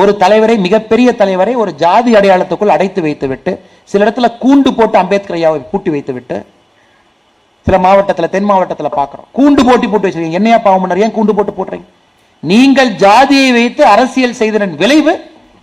ஒரு தலைவரை மிகப்பெரிய தலைவரை ஒரு ஜாதி அடையாளத்துக்குள் அடைத்து வைத்து விட்டு சில இடத்துல கூண்டு போட்டு அம்பேத்கர் ஐயாவை பூட்டி வைத்து விட்டு சில மாவட்டத்தில் தென் மாவட்டத்தில் பார்க்குறோம். கூண்டு போட்டி போட்டு வச்சிருக்கீங்க. என்னையா பாவம் ஏன் கூண்டு போட்டு போட்டுறீங்க? நீங்கள் ஜாதியை வைத்து அரசியல் செய்ததன் விளைவு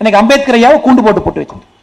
எனக்கு அம்பேத்கர் ஐயாவை கூண்டு போட்டு போட்டு வச்சிருக்கீங்க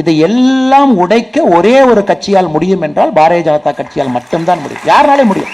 இதை எல்லாம் உடைக்க ஒரே ஒரு கட்சியால் முடியும் என்றால் பாரதிய ஜனதா கட்சியால் மட்டும்தான் முடியும். யாருனாலே முடியும்?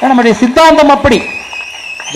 நம்முடைய சித்தாந்தம் அப்படி.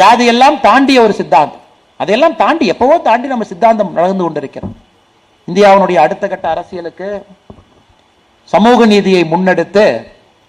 ஜாதி எல்லாம் தாண்டிய ஒரு சித்தாந்தம். அதையெல்லாம் தாண்டி எப்பவோ தாண்டி நம்ம சித்தாந்தம் நடந்து கொண்டிருக்கிறோம் இந்தியாவினுடைய அடுத்த கட்ட அரசியலுக்கு சமூக நீதியை முன்னெடுத்து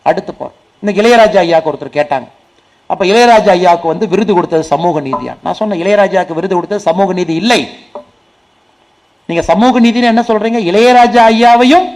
அடுத்து போறோம். இன்னைக்கு இளையராஜா ஐயாவுக்கு ஒருத்தர் கேட்டாங்க. அப்போ இளையராஜா ஐயாவுக்கு வந்து விருது கொடுத்தது சமூக நீதியா? நான் சொன்னேன் இளையராஜாவுக்கு விருது கொடுத்தது சமூக நீதி இல்லை. நீங்க சமூக நீதினு என்ன சொல்றீங்க? இளையராஜா ஐயாவையும்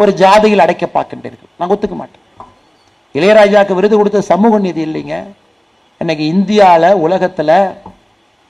ஒரு ஜாதியில் அடைக்க பார்க்கின்றீர்கள். நான் ஒத்துக்க மாட்டேன். இளையராஜாவுக்கு விருது கொடுத்தது சமூக நீதி இல்லைங்க. இன்னைக்கு இந்தியாவில் உலகத்தில்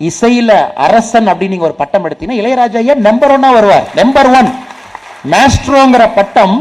இசையில அரசன் அப்படின்னு நீங்க ஒரு பட்டம் எடுத்தீங்கன்னா இளையராஜா ஐயா நம்பர் ஒன்னா வருவார். நம்பர் ஒன் மேஸ்ட்ரோங்கிற பட்டம்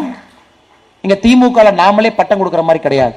இங்க திமுக நாமளே பட்டம் கொடுக்குற மாதிரி கிடையாது.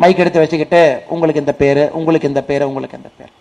மைக் எடுத்து வச்சுக்கிட்டு உங்களுக்கு இந்த பேரு உங்களுக்கு இந்த பேர் உங்களுக்கு இந்த பேர்.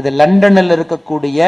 இது லண்டனில் இருக்கக்கூடிய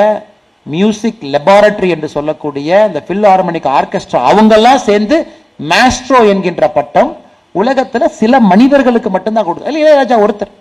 மியூசிக் லெபார்டரி என்று சொல்லக்கூடிய இந்த ஃபில் ஹார்மோனிக் ஆர்கெஸ்ட்ரா அவங்கெல்லாம் சேர்ந்து மேஸ்ட்ரோ என்கின்ற பட்டம் உலகத்துல சில மனிதர்களுக்கு மட்டும்தான் கொடுத்து இளையராஜா ஒருத்தர்.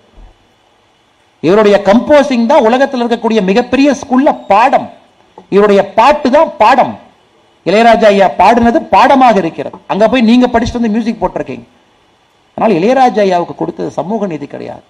இவருடைய கம்போசிங் தான் உலகத்தில் இருக்கக்கூடிய மிகப்பெரிய ஸ்கூல்ல பாடம். இவருடைய பாட்டு தான் பாடம். இளையராஜா ஐயா பாடினது பாடமாக இருக்கிறது. அங்க போய் நீங்க படிச்சுட்டு வந்து மியூசிக் போட்டிருக்கீங்க. ஆனால் இளையராஜா ஐயாவுக்கு கொடுத்தது சமூக நீதி கிடையாது.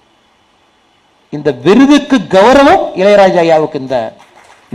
இந்த விருதுக்கு கௌரவம் இளையராஜா ஐயாவுக்கு இந்த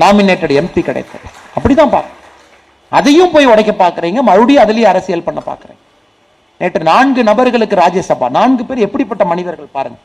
நாமினேட்டட் எம்பி கிடைத்தது. அப்படிதான் பா அதையும் போய் உடைக்க பார்க்குறீங்க மறுபடியும் அதுலயும் அரசியல் பண்ண பார்க்கறீங்க. நேற்று நான்கு நபர்களுக்கு ராஜ்யசபா நான்கு பேர் எப்படிப்பட்ட மனிதர்கள் பாருங்க.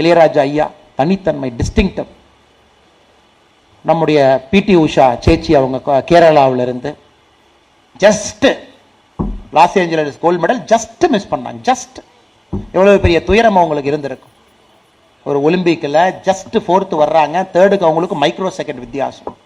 இளையராஜா ஐயா தனித்தன்மை டிஸ்டிங்டிவ் நம்முடைய பிடி உஷா சேச்சி அவங்க கேரளாவில் கேரளாவுல இருந்து just Los Angeles gold medal just miss பண்ணாங்க ஜஸ்ட் எவ்வளவு பெரிய துயரம் அவங்களுக்கு இருந்திருக்கும். ஒரு ஒலிம்பிக்கில் ஜஸ்ட் ஃபோர்த்து வர்றாங்க தேர்டுக்கு அவங்களுக்கு மைக்ரோ செகண்ட் வித்தியாசம்.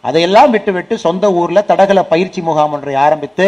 அதையெல்லாம் விட்டு விட்டு சொந்த ஊர்ல தடகள பயிற்சி முகாம் ஒன்றை ஆரம்பித்து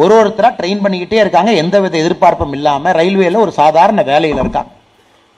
ஒரு ஒருத்தராக ட்ரெயின் பண்ணிக்கிட்டே இருக்காங்க. எந்த வித எதிர்பார்ப்பும் இல்லாமல் ரயில்வேல ஒரு சாதாரண வேலையில் இருக்காங்க.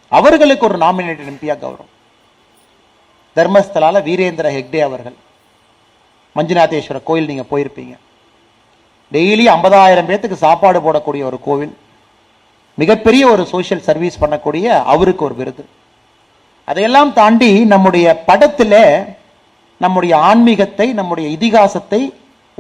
அவர்களுக்கு ஒரு நாமினேட்டட் எம்பியாக கௌரவம். தர்மஸ்தலால வீரேந்திர ஹெக்டே அவர்கள். மஞ்சுநாதேஸ்வர கோயில் நீங்கள் போயிருப்பீங்க. டெய்லி ஐம்பதாயிரம் பேர்த்துக்கு சாப்பாடு போடக்கூடிய ஒரு கோவில். மிகப்பெரிய ஒரு சோஷியல் சர்வீஸ் பண்ணக்கூடிய அவருக்கு ஒரு விருது. அதையெல்லாம் தாண்டி நம்முடைய படத்தில் நம்முடைய ஆன்மீகத்தை நம்முடைய இதிகாசத்தை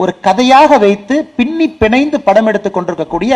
ஒரு கதையாக வைத்து பின்னி பிணைந்து படம் எடுத்துக் கொண்டிருக்கக்கூடிய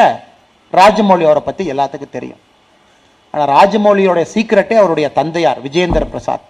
ராஜமௌலி அவரை பற்றி எல்லாத்துக்கும் தெரியும். ஆனால் ராஜமௌலியோட சீக்கிரட்டே அவருடைய தந்தையார் விஜயேந்திர பிரசாத்.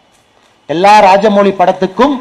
எல்லா ராஜமௌலி படத்துக்கும்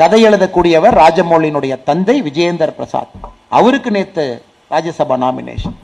கதை எழுதக்கூடியவர் ராஜமௌலியினுடைய தந்தை விஜயேந்தர் பிரசாத். அவருக்கு நேற்று ராஜ்யசபா நாமினேஷன்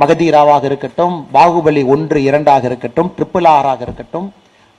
மகதீராவாக இருக்கட்டும் பாகுபலி ஒன்று இரண்டாக இருக்கட்டும் ட்ரிபிள் ஆறாக இருக்கட்டும்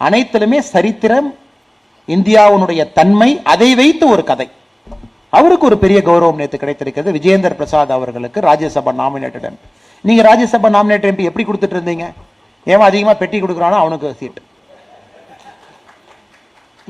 அனைத்திலுமே சரித்திரம் இந்தியாவினுடைய தன்மை அதை வைத்து ஒரு கதை. அவருக்கு ஒரு பெரிய கௌரவம் நேற்று கிடைத்திருக்கிறது. விஜயேந்தர் பிரசாத் அவர்களுக்கு ராஜ்யசபா நாமினேட்டட் எம்பி நீங்கள் ராஜ்யசபா நாமினேட்டட் எம்பி எப்படி கொடுத்துட்டு இருந்தீங்க? ஏன் அதிகமாக பெட்டி கொடுக்குறானோ அவனுக்கு சீட்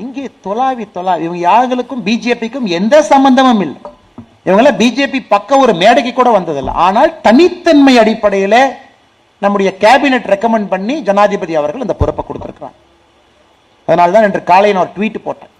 இங்கே தொலாவி தொலாவி இவங்க யாருகளுக்கும் பிஜேபிக்கும் எந்த சம்பந்தமும் இல்லை. இவங்கெல்லாம் பிஜேபி பக்கம் ஒரு மேடைக்கு கூட வந்ததில்லை. ஆனால் தனித்தன்மை அடிப்படையில் நம்முடைய கேபினெட் ரெக்கமெண்ட் பண்ணி ஜனாதிபதி அவர்கள் இந்த பொறுப்பை கொடுத்துருக்குறாங்க அதனால தான் இன்று காலை நான் ஒரு ட்வீட் போட்டேன்.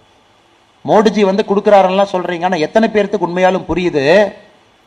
மோடிஜி வந்து கொடுக்குறாருலாம் சொல்கிறீங்க ஆனால் எத்தனை பேர்த்துக்கு உண்மையாலும் புரியுது.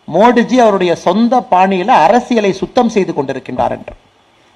மோடிஜி அவருடைய சொந்த பாணியில் அரசியலை சுத்தம் செய்து கொண்டிருக்கின்றார் என்று.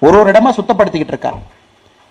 ஒரு ஒரு இடமா சுத்தப்படுத்திக்கிட்டு இருக்கார்.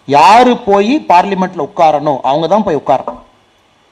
யாரு போய் பார்லிமெண்ட்ல உட்காரணும்? அவங்க தான் போய் உட்காரணும்.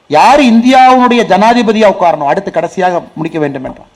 யார் இந்தியாவுடைய ஜனாதிபதியாக உட்காரணும்? அடுத்து கடைசியாக முடிக்க வேண்டும் என்றால்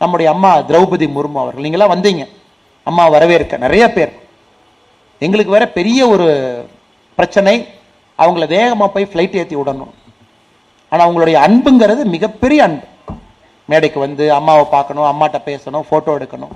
நம்முடைய அம்மா திரௌபதி முர்மு அவர்கள். நீங்களாம் வந்தீங்க. அம்மா வரவேற்க. நிறைய பேர். எங்களுக்கு வேற பெரிய ஒரு பிரச்சனை. அவங்கள வேகமாக போய் ஃப்ளைட் ஏற்றி விடணும். ஆனால் அவங்களுடைய அன்புங்கிறது மிகப்பெரிய அன்பு. மேடைக்கு வந்து அம்மாவை பார்க்கணும் அம்மாட்ட பேசணும் ஃபோட்டோ எடுக்கணும்.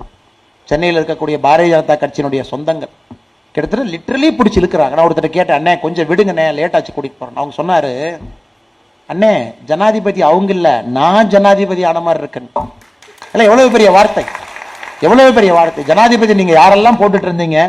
சென்னையில் இருக்கக்கூடிய பாரதிய ஜனதா கட்சியினுடைய சொந்தங்கள். கிட்டத்தட்ட லிட்ரலி பிடிச்சி இழுக்கிறாங்க நான் ஒருத்தர் கேட்டேன் அண்ணே கொஞ்சம் விடுங்கண்ணே லேட்டாச்சு கூட்டிகிட்டு போகிறேன் அவங்க சொன்னார் அண்ணே ஜனாதிபதி அவங்க இல்லை. நான் ஜனாதிபதி ஆன மாதிரி இருக்கேன். இல்லை எவ்வளவு பெரிய வார்த்தை? எவ்வளவு பெரிய வார்த்தை? ஜனாதிபதி நீங்கள் யாரெல்லாம் போட்டுட்டு இருந்தீங்க?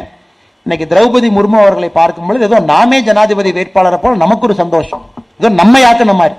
இன்னைக்கு திரௌபதி முர்மு அவர்களை பார்க்கும் பொழுது ஏதோ நாமே ஜனாதிபதி வேட்பாளரை போல நமக்கு ஒரு சந்தோஷம். ஏதோ நம்ம யாத்தின மாதிரி.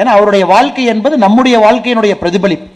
ஏன்னா அவருடைய வாழ்க்கை என்பது நம்முடைய வாழ்க்கையினுடைய பிரதிபலிப்பு.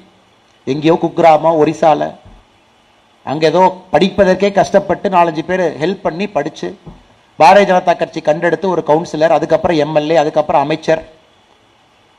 எங்கேயோ குக்கிராமம் ஒரிசால. அங்கே ஏதோ படிப்பதற்கே கஷ்டப்பட்டு நாலஞ்சு பேர் ஹெல்ப் பண்ணி படித்து பாரதிய ஜனதா கட்சி கண்டெடுத்து ஒரு கவுன்சிலர் அதுக்கப்புறம் எம்எல்ஏ அதுக்கப்புறம் அமைச்சர்.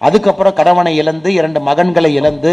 அதுக்கப்புறம் கணவனை இழந்து இரண்டு மகன்களை இழந்து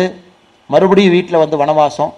மறுபடியும் வீட்டில் வந்து வனவாசம்.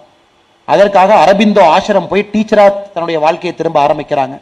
அதற்காக அரபிந்தோ ஆசிரம் போய் டீச்சராக தன்னுடைய வாழ்க்கையை திரும்ப ஆரம்பிக்கிறாங்க.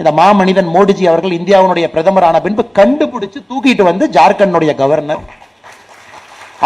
இந்த மாமனிதன் மோடிஜி அவர்கள் இந்தியாவினுடைய பிரதமரான பின்பு கண்டுபிடிச்சு தூக்கிட்டு வந்து ஜார்க்கண்டுடைய கவர்னர்.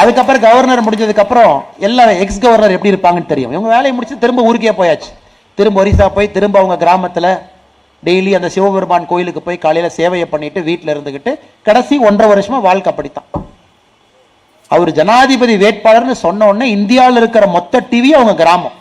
அதுக்கப்புறம் கவர்னர் முடிஞ்சதுக்கப்புறம் எல்லாரும் எக்ஸ் கவர்னர் எப்படி இருப்பாங்கன்னு தெரியும். இவங்க வேலையை முடிச்சு திரும்ப ஊருக்கே போயாச்சு. திரும்ப ஒரிசா போய் திரும்ப அவங்க கிராமத்தில் டெய்லி அந்த சிவபெருமான் கோயிலுக்கு போய் காலையில் சேவையை பண்ணிட்டு வீட்டில் இருந்துகிட்டு கடைசி ஒன்றரை வருஷமா வாழ்க்கை அப்படித்தான். அவர் ஜனாதிபதி வேட்பாளர்னு சொன்ன உடனே இந்தியாவில் இருக்கிற மொத்த டிவி அவங்க கிராமம்.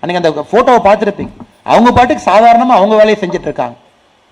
அன்னைக்கு அந்த போட்டோவை பார்த்துருப்பீங்க. அவங்க பாட்டுக்கு சாதாரணமாக அவங்க வேலையை செஞ்சுட்டு இருக்காங்க.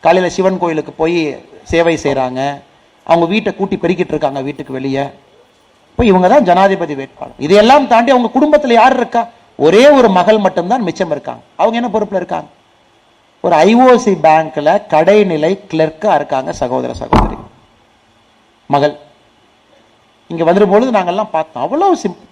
காலையில் சிவன் கோயிலுக்கு போய் சேவை செய்கிறாங்க அவங்க வீட்டை கூட்டி பெருக்கிட்டு இருக்காங்க வீட்டுக்கு வெளியே. இப்போ இவங்க தான் ஜனாதிபதி வேட்பாளர். இதையெல்லாம் தாண்டி அவங்க குடும்பத்தில் யார் இருக்கா? ஒரே ஒரு மகள் மட்டும்தான் மிச்சம் இருக்காங்க. அவங்க என்ன பொறுப்பில் இருக்காங்க? ஒரு ஐஓசி பேங்க்ல கடைநிலை கிளர்க்கா இருக்காங்க சகோதர சகோதரி. மகள். இங்க வந்துடும் பொழுது நாங்கள்லாம் பார்த்தோம் அவ்வளவு சிம்பிள்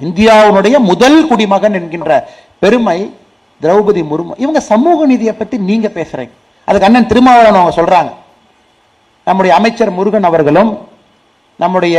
இந்தியாவுடைய முதல் குடிமகன் என்கின்ற பெருமை திரௌபதி முர்மு இவங்க சமூக நீதியை பற்றி நீங்க பேசுறீங்க. அதுக்கு அண்ணன் திருமாவளவன் அவங்க சொல்றாங்க. நம்முடைய அமைச்சர் முருகன் அவர்களும் நம்முடைய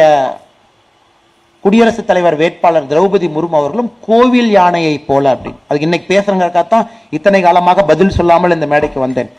குடியரசுத் தலைவர் வேட்பாளர் திரௌபதி முர்மு அவர்களும் கோவில் யானையை போல அப்படின்னு. அதுக்கு இன்னைக்கு பேசுறங்கிறக்காகத்தான் இத்தனை காலமாக பதில் சொல்லாமல் இந்த மேடைக்கு வந்தேன்.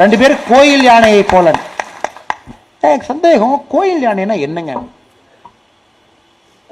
ரெண்டு பேரும் கோயில் யானையை போல. எனக்கு சந்தேகம். கோயில் யானைனா என்னங்க?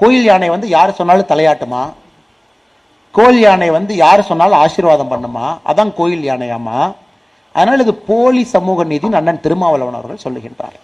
கோயில் யானை வந்து யார் சொன்னாலும் தலையாட்டுமா? கோயில் யானை வந்து யார் சொன்னாலும் ஆசீர்வாதம் பண்ணுமா? அதான் கோயில் யானையாமா? அதனால் இது போலி சமூக நீதினு அண்ணன் திருமாவளவன் அவர்கள் சொல்லுகின்றார்.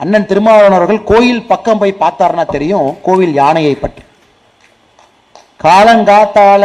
அண்ணன் திருமாவளவன் அவர்கள் கோயில் பக்கம் போய் பார்த்தாருன்னா தெரியும் கோவில் யானையை பற்றி காலங்காத்தால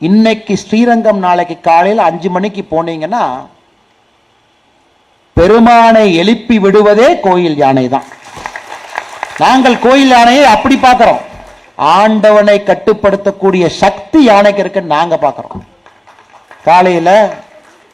இன்னைக்கு ஸ்ரீரங்கம் நாளைக்கு காலையில் அஞ்சு மணிக்கு போனீங்கன்னா பெருமானை எழுப்பி விடுவதே கோயில் யானை தான் நாங்கள் கோயில் யானையை அப்படி பார்க்கிறோம். ஆண்டவனை கட்டுப்படுத்தக்கூடிய சக்தி யானைக்கு இருக்குன்னு நாங்கள் பார்க்குறோம். காலையில்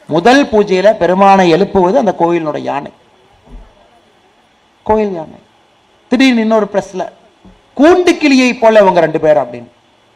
முதல் பூஜையில் பெருமானை எழுப்புவது அந்த கோயிலினுடைய யானை. கோயில் யானை. திடீர்னு இன்னொரு பிரஸ்ல கூண்டு கிளியை போல இவங்க ரெண்டு பேர் அப்படின்னு.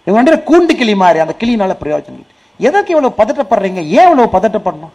இவங்க ரெண்டு பேரும் கூண்டு கிளி மாதிரி அந்த கிளினால பிரயோஜனம் எதற்கு இவ்வளவு பதட்டப்படுறீங்க? ஏன் இவ்வளவு பதட்டப்படணும்?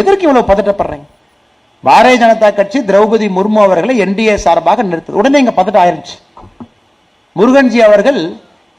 எதற்கு இவ்வளவு பதட்டப்படுறீங்க? பாரதிய ஜனதா கட்சி திரௌபதி முர்மு அவர்களை என்டிஏ சார்பாக நிறுத்து உடனே இங்க பதட்டம் ஆயிருச்சு. முருகன்ஜி அவர்கள்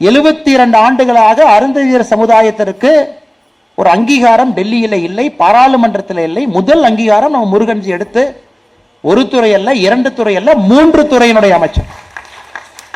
எழுபத்தி இரண்டு ஆண்டுகளாக அருந்ததியர் சமுதாயத்திற்கு ஒரு அங்கீகாரம் டெல்லியில இல்லை பாராளுமன்றத்தில் இல்லை. முதல் அங்கீகாரம் நம்ம முருகன்ஜி எடுத்து ஒரு துறை அல்ல இரண்டு துறை அல்ல மூன்று துறையினுடைய அமைச்சர்.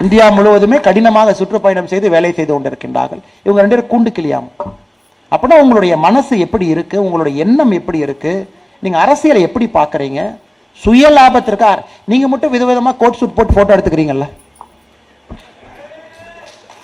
இந்தியா முழுவதுமே கடினமாக சுற்றுப்பயணம் செய்து வேலை செய்து கொண்டிருக்கின்றார்கள். இவங்க ரெண்டு பேரும் கூண்டு கிளியாம. அப்படின்னா உங்களுடைய மனசு எப்படி இருக்கு? உங்களுடைய எண்ணம் எப்படி இருக்கு? நீங்க அரசியலை எப்படி பாக்குறீங்க சுய லாபத்திற்கா? நீங்க மட்டும் விதவிதமா கோட் சூட் போட்டு போட்டோ எடுத்துக்கிறீங்கல்ல.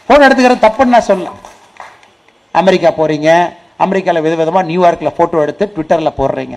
போட்டோ எடுத்துக்கிறது தப்புன்னு நான் சொல்ல அமெரிக்கா போறீங்க அமெரிக்காவில் விதவிதமாக நியூயார்க்கில் ஃபோட்டோ எடுத்து ட்விட்டரில் போடுறீங்க.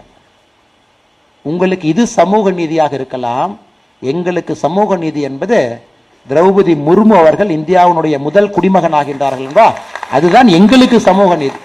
உங்களுக்கு இது சமூக நீதியாக இருக்கலாம். எங்களுக்கு சமூக நீதி என்பது திரௌபதி முர்மு அவர்கள் இந்தியாவினுடைய முதல் குடிமகன் ஆகின்றார்கள் என்பா. அதுதான் எங்களுக்கு சமூக நீதி.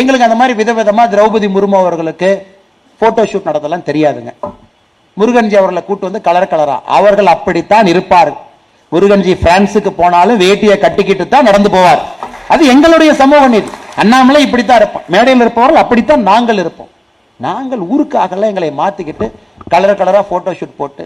எங்களுக்கு அந்த மாதிரி விதவிதமாக திரௌபதி முர்மு அவர்களுக்கு போட்டோ ஷூட் நடத்தலாம் தெரியாதுங்க. முருகன்ஜி அவர்களை கூட்டு வந்து கலர் கலரா அவர்கள் அப்படித்தான் இருப்பார் முருகன்ஜி பிரான்ஸுக்கு போனாலும் வேட்டியை கட்டிக்கிட்டு தான் நடந்து போவார். அது எங்களுடைய சமூக நீதி. அண்ணாமலை இப்படித்தான் இருப்போம் மேடையில் இருப்பவர்கள் அப்படித்தான் நாங்கள் இருப்போம். நாங்கள் ஊருக்காகலாம் எங்களை மாற்றிக்கிட்டு கலர் கலராக ஃபோட்டோ ஷூட் போட்டு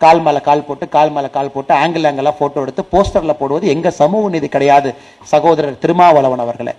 கால் மேலே கால் போட்டு கால் மேலே கால் போட்டு ஆங்கிள் ஆங்கிளாக ஃபோட்டோ எடுத்து போஸ்டரில் போடுவது எங்கள் சமூக நீதி கிடையாது. சகோதரர் திருமாவளவன் அவர்களே.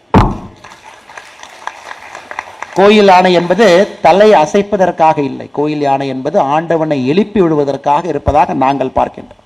கோயில் யானை என்பது தலை அசைப்பதற்காக இல்லை. கோயில் யானை என்பது ஆண்டவனை எழுப்பி விடுவதற்காக இருப்பதாக நாங்கள் பார்க்கின்றோம்.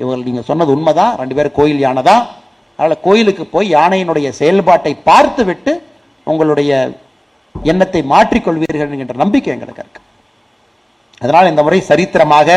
இவர்கள் நீங்கள் சொன்னது உண்மைதான். ரெண்டு பேரும் கோயில் யானை தான் அதனால் கோயிலுக்கு போய் யானையினுடைய செயல்பாட்டை பார்த்து விட்டு உங்களுடைய எண்ணத்தை மாற்றிக்கொள்வீர்கள் என்கின்ற நம்பிக்கை எங்களுக்கு இருக்கு. அதனால் இந்த முறை சரித்திரமாக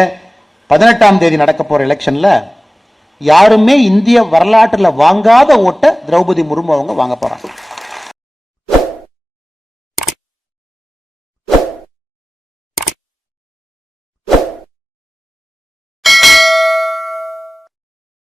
பதினெட்டாம் தேதி நடக்க போற எலெக்ஷன்ல யாருமே இந்திய வரலாற்றுல வாங்காத ஓட்டை திரௌபதி முர்மு அவங்க வாங்க போறாங்க.